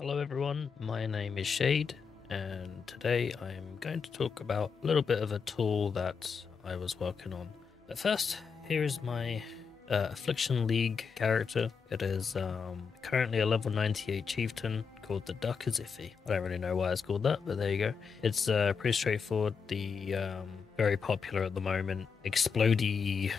Hello, everyone. My name is Shade, and today I am going to talk about a little bit of a tool that I was working on. But first, here is my uh, Affliction League character. It is um, currently a level 98 chieftain called the Duck Iffy. I don't really know why it's called that, but there you go. It's uh, pretty straightforward. The um, very popular at the moment, Explody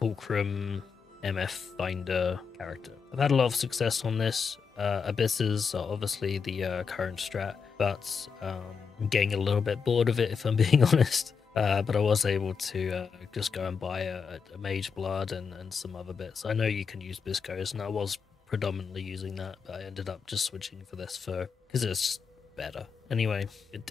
Fulcrum MF Finder character. I've had a lot of success on this. Uh, Abysses are obviously the uh, current strat, but um, I'm getting a little bit bored of it if I'm being honest. Uh, but I was able to uh, just go and buy a, a, Mageblood and, and some other bits. I know you can use Bisco's, and I was predominantly using that, but I ended up just switching for this for because it's better. Anyway, it,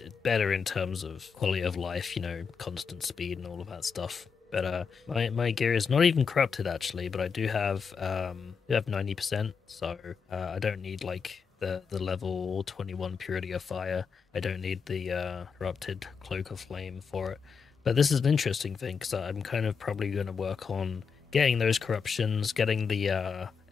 it, better in terms of quality of life, you know, constant speed and all of that stuff. But uh, my my gear is not even corrupted actually, but I do have um do have ninety percent, so uh, I don't need like the the level twenty one purity of fire. I don't need the uh, corrupted cloak of flame for it. But this is an interesting thing because I'm kind of probably going to work on getting those corruptions, getting the uh,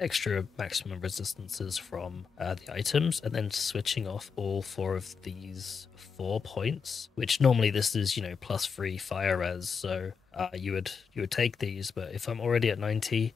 extra maximum resistances from uh, the items, and then switching off all four of these four points. Which normally this is you know plus three fire res, so uh, you would you would take these. But if I'm already at ninety,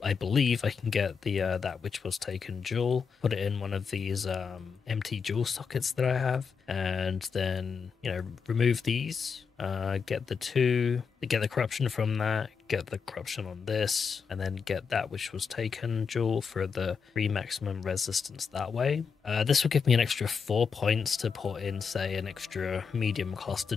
I believe I can get the uh, that which was taken jewel, put it in one of these um, empty jewel sockets that I have, and then you know remove these, uh, get the two, get the corruption from that, get the corruption on this, and then get that which was taken jewel for the free maximum resistance that way. Uh, this will give me an extra four points to put in, say, an extra medium cluster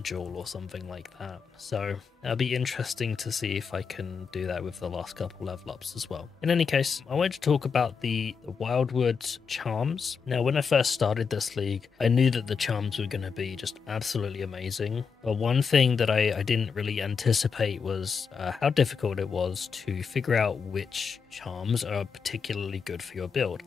jewel or something like that. So it'll be interesting to see if I can do that with the last couple level ups as well. In any case, I wanted to talk about the, Wildwood charms. Now, when I first started this league, I knew that the charms were going to be just absolutely amazing. But one thing that I, I didn't really anticipate was uh, how difficult it was to figure out which charms are particularly good for your build,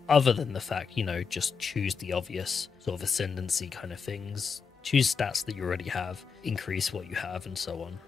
other than the fact, you know, just choose the obvious sort of ascendancy kind of things. Choose stats that you already have, increase what you have, and so on.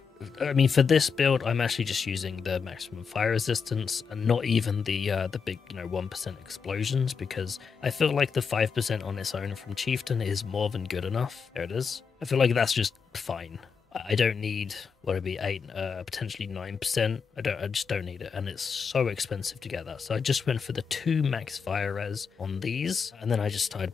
I mean, for this build, I'm actually just using the maximum fire resistance and not even the uh, the big, you know, one percent explosions because I feel like the five percent on its own from Chieftain is more than good enough. There it is. I feel like that's just fine. I don't need what it be eight, uh, potentially nine percent. I don't. I just don't need it, and it's so expensive to get that. So I just went for the two max fire res on these, and then I just started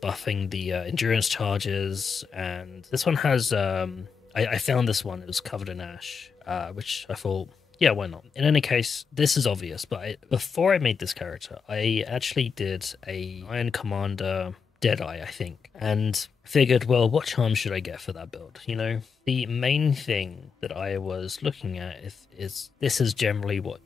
buffing the uh, endurance charges. And this one has. Um, I, I found this one. It was covered in ash, uh, which I thought yeah, why not? In any case, this is obvious, but I, before I made this character, I actually did a Iron Commander Deadeye, I think, and figured, well, what charm should I get for that build? You know, the main thing that I was looking at is, is this is generally what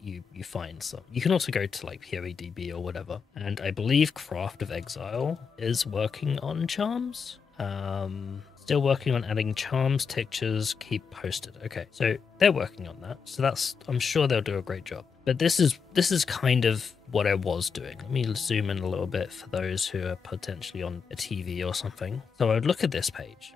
you you find. So you can also go to like PoEDB or whatever, and I believe Craft of Exile is working on charms. Um, still working on adding charms, textures, keep posted. Okay, so they're working on that. So that's I'm sure they'll do a great job. But this is this is kind of what I was doing. Let me zoom in a little bit for those who are potentially on a TV or something. So I would look at this page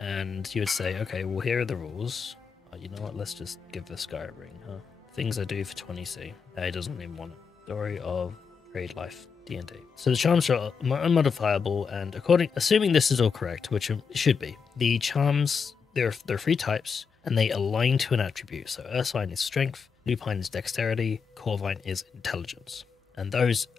and you would say, okay, well here are the rules. Oh, you know what? Let's just give this guy a ring, huh? Things I do for 20C. Uh, he doesn't even want it. Story of Raid Life D&D. So the charms are unmodifiable, and according, assuming this is all correct, which it should be, the charms they're they're three types, and they align to an attribute. So Ursine is Strength, Lupine is dexterity, Corvine is intelligence. And those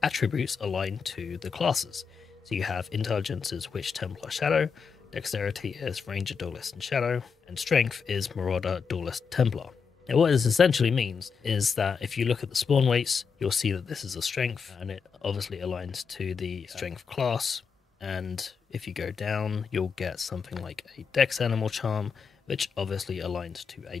attributes align to the classes. So you have intelligence is Witch, Templar, Shadow, dexterity is Ranger, Duelist, and Shadow, and strength is Marauder, Duelist, Templar. Now, what this essentially means is that if you look at the spawn weights, you'll see that this is a strength, and it obviously aligns to the strength class. And if you go down, you'll get something like a dex animal charm, which obviously aligns to a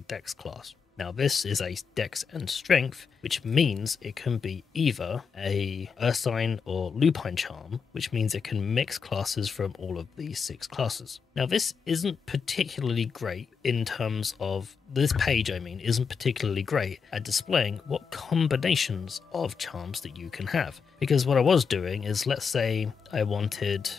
dex class. Now this is a dex and strength, which means it can be either a Ursine or Lupine charm, which means it can mix classes from all of these six classes. Now this isn't particularly great in terms of, this page I mean, isn't particularly great at displaying what combinations of charms that you can have. Because what I was doing is, let's say I wanted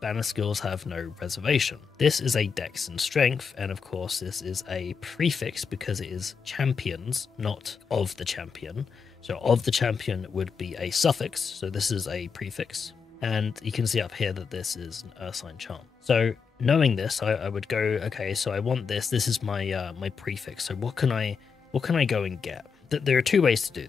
banner skills have no reservation. This is a dex and strength, and of course this is a prefix because it is champions, not of the champion. So of the champion would be a suffix, so this is a prefix. And you can see up here that this is an Ursine charm. So knowing this, I, I would go, okay, so I want this. This is my uh, my prefix. So what can I what can I go and get? There are two ways to do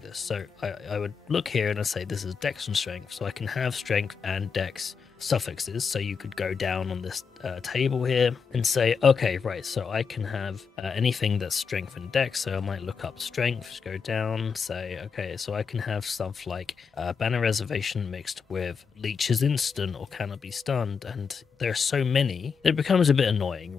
this. So I, I would look here and I say this is Dex and Strength. So I can have Strength and Dex suffixes. So you could go down on this uh, table here and say, okay, right, so I can have uh, anything that's strength and dex. So I might look up strength, go down, say, okay, so I can have stuff like uh, banner reservation mixed with leeches instant or cannot be stunned. And there are so many it becomes a bit annoying,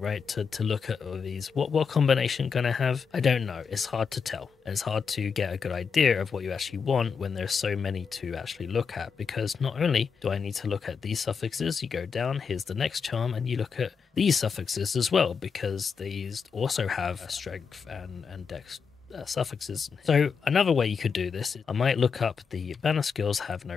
right? To, to look at all these. What, what combination going to have? I don't know. It's hard to tell. And it's hard to get a good idea of what you actually want when there's so many to actually look at because not only do I need to look at these suffixes, you go down, here's the next charm, and you look at these suffixes as well because these also have strength and, and dex uh, suffixes. So another way you could do this I might look up the banner skills have no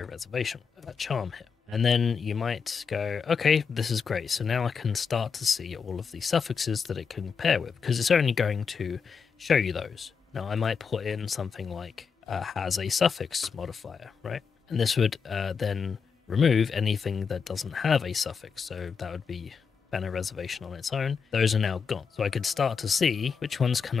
reservation, charm here. And then you might go, okay, this is great. So now I can start to see all of the suffixes that it can pair with because it's only going to show you those. Now I might put in something like uh, has a suffix modifier, right? And this would uh, then remove anything that doesn't have a suffix. So that would be banner reservation on its own, those are now gone. So I could start to see which ones can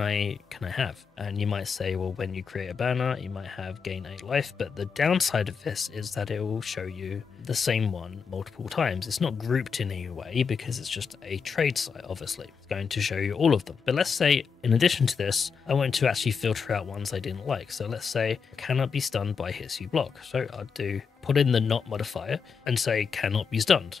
I can I have. And you might say, well, when you create a banner, you might have gain a life, but the downside of this is that it will show you the same one multiple times. It's not grouped in any way because it's just a trade site, obviously. It's going to show you all of them. But let's say, in addition to this, I want to actually filter out ones I didn't like. So let's say cannot be stunned by hits you block. So I'll do put in the not modifier and say cannot be stunned.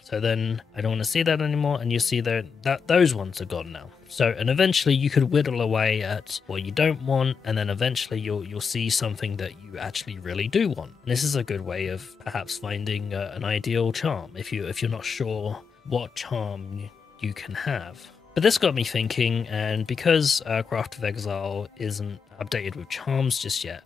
So then I don't want to see that anymore, and you see that, that those ones are gone now. So and eventually you could whittle away at what you don't want, and then eventually you'll you'll see something that you actually really do want. And this is a good way of perhaps finding uh, an ideal charm if you if you're not sure what charm you can have. But this got me thinking, and because uh, Craft of Exile isn't updated with charms just yet,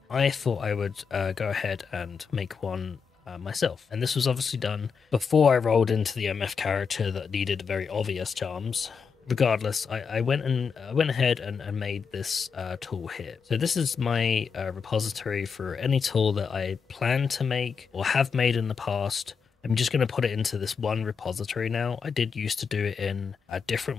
I thought I would uh, go ahead and make one uh, myself. And this was obviously done before I rolled into the MF character that needed very obvious charms. Regardless, I, I went and I went ahead and, and made this uh, tool here. So this is my uh, repository for any tool that I plan to make or have made in the past. I'm just going to put it into this one repository now. I did used to do it in uh, different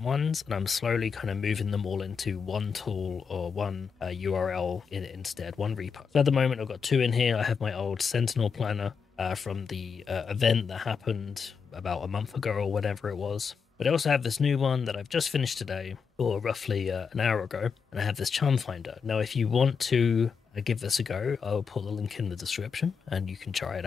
ones, and I'm slowly kind of moving them all into one tool or one uh, URL in, instead, one repo. So at the moment, I've got two in here. I have my old Sentinel planner uh, from the uh, event that happened about a month ago or whatever it was. But I also have this new one that I've just finished today, or roughly uh, an hour ago, and I have this charm finder. Now, if you want to uh, give this a go, I'll put the link in the description and you can try it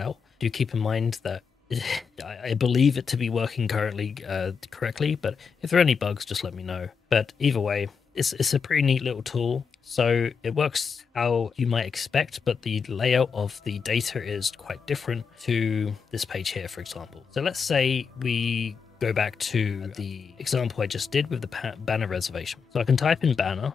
out. Do keep in mind that I believe it to be working currently uh, correctly, but if there are any bugs, just let me know. But either way, it's, it's a pretty neat little tool. So it works how you might expect, but the layout of the data is quite different to this page here, for example. So let's say we go back to the example I just did with the banner reservation. So I can type in banner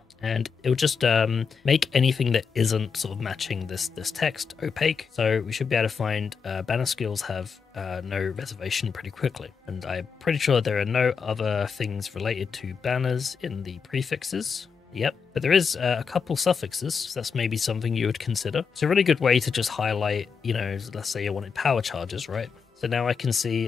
and it will just um, make anything that isn't sort of matching this this text opaque. So we should be able to find uh, banner skills have uh, no reservation pretty quickly. And I'm pretty sure there are no other things related to banners in the prefixes. Yep, but there is uh, a couple suffixes, so that's maybe something you would consider. It's a really good way to just highlight, you know, let's say you wanted power charges, right? So now I can see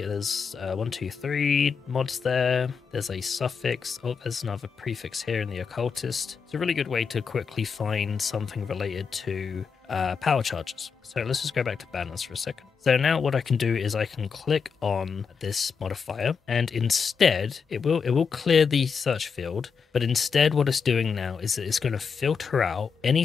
there's uh, one, two, three mods there. There's a suffix. Oh, there's another prefix here in the occultist. It's a really good way to quickly find something related to uh, power charges. So let's just go back to banners for a second. So now what I can do is I can click on this modifier and instead it will it will clear the search field, but instead what it's doing now is that it's going to filter out any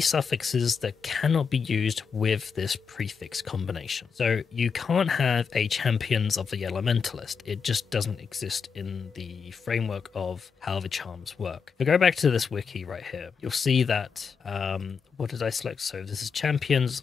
suffixes that cannot be used with this prefix combination. So you can't have a champions of the elementalist. It just doesn't exist in the framework of how the charms work. If go back to this wiki right here, you'll see that um, what did I select? So this is champions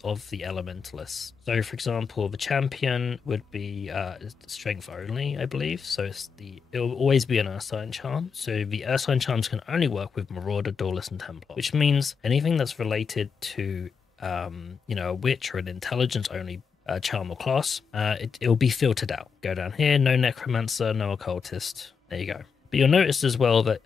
of the elementalists. So for example, the champion would be uh, strength only, I believe. So it's the it will always be an Ursine charm. So the Ursine charms can only work with Marauder, Duelist, and Templar, which means anything that's related to um, you know a witch or an intelligence only uh, charm or class, uh, it, it will be filtered out. Go down here, no necromancer, no occultist. There you go. But you'll notice as well that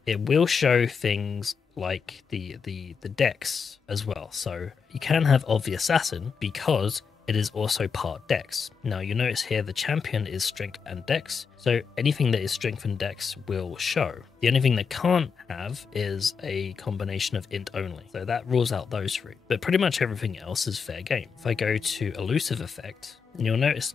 it will show things like the the the dex as well. So you can have of the assassin because it is also part dex. Now you notice here the champion is strength and dex, so anything that is strength and dex will show. The only thing they can't have is a combination of int only, so that rules out those three. But pretty much everything else is fair game. If I go to elusive effect, you'll notice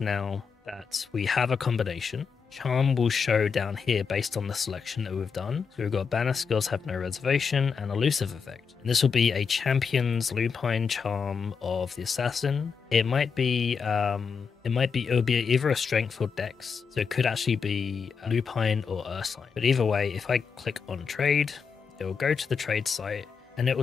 now that we have a combination Charm will show down here based on the selection that we've done. So we've got Banner Skills Have No Reservation and Elusive Effect. And this will be a Champion's Lupine Charm of the Assassin. It might be, um, it might be, it will be either a Strength or Dex. So it could actually be Lupine or Ursine. But either way, if I click on Trade, it will go to the trade site and it will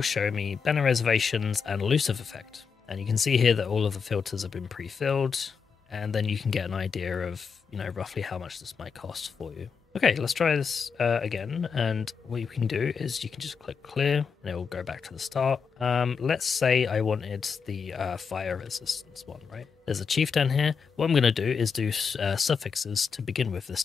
show me Banner Reservations and Elusive Effect. And you can see here that all of the filters have been pre-filled and then you can get an idea of you know roughly how much this might cost for you. Okay let's try this uh, again and what you can do is you can just click clear and it will go back to the start. Um, let's say i wanted the uh, fire resistance one right? There's a chief down here. What i'm going to do is do uh, suffixes to begin with this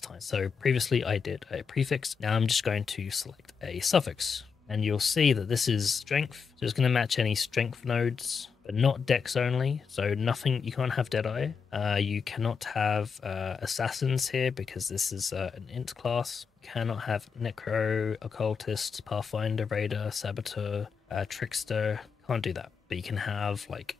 time. So previously i did a prefix. Now i'm just going to select a suffix and you'll see that this is strength. So it's going to match any strength nodes but not dex only. So nothing, you can't have Deadeye. Uh, you cannot have uh, assassins here because this is uh, an int class. You cannot have necro, occultist, pathfinder, raider, saboteur, uh, trickster. Can't do that. But you can have like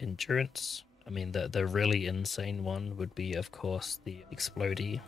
endurance. I mean, the the really insane one would be, of course, the explodey.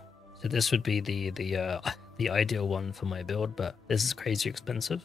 So this would be the the uh, the ideal one for my build, but this is crazy expensive.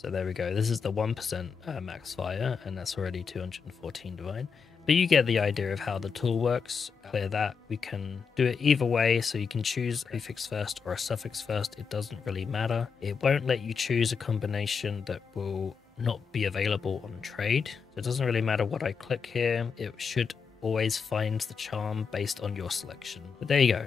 So there we go. This is the 1% uh, max fire, and that's already 214 divine. But you get the idea of how the tool works. Clear that. We can do it either way, so you can choose a prefix first or a suffix first. It doesn't really matter. It won't let you choose a combination that will not be available on trade. So it doesn't really matter what I click here. It should always find the charm based on your selection. But there you go.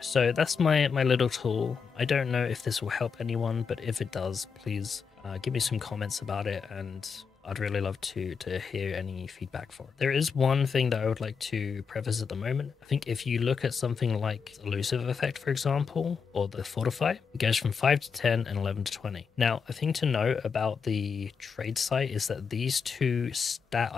So that's my, my little tool. I don't know if this will help anyone, but if it does, please uh, give me some comments about it and I'd really love to to hear any feedback for it. There is one thing that I would like to preface at the moment. I think if you look at something like elusive effect, for example, or the fortify, it goes from 5 to 10 and 11 to 20. Now, a thing to note about the trade site is that these two stat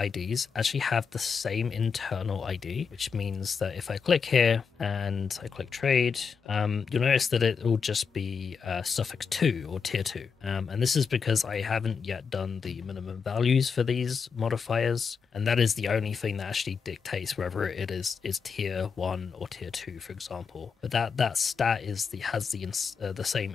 IDs actually have the same internal ID, which means that if I click here and I click trade, um, you'll notice that it will just be uh, suffix 2 or tier 2. Um, and this is because I haven't yet done the minimum value values for these modifiers, and that is the only thing that actually dictates whether it is is tier one or tier two, for example. But that that stat is the has the uh, the same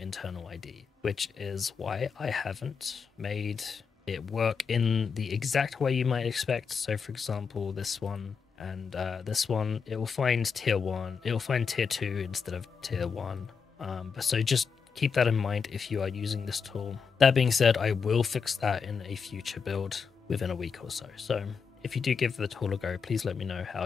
internal ID, which is why I haven't made it work in the exact way you might expect. So, for example, this one and uh, this one, it will find tier one, it will find tier two instead of tier one. Um, so just keep that in mind if you are using this tool. That being said, I will fix that in a future build within a week or so. So if you do give the tool a go, please let me know how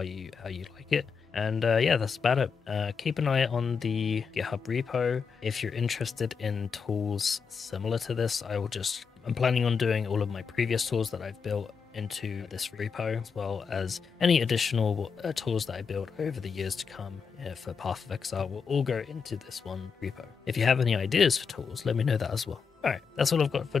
you how you like it. And uh, yeah, that's about it. Uh, keep an eye on the GitHub repo. If you're interested in tools similar to this, I will just I'm planning on doing all of my previous tools that I've built into this repo, as well as any additional uh, tools that I build over the years to come uh, for Path of Exile will all go into this one repo. If you have any ideas for tools, let me know that as well. Alright, that's all I've got for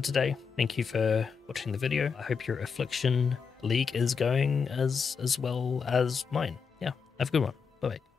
today. Thank you for watching the video. I hope your Affliction League is going as as well as mine. Yeah, have a good one. Bye-bye.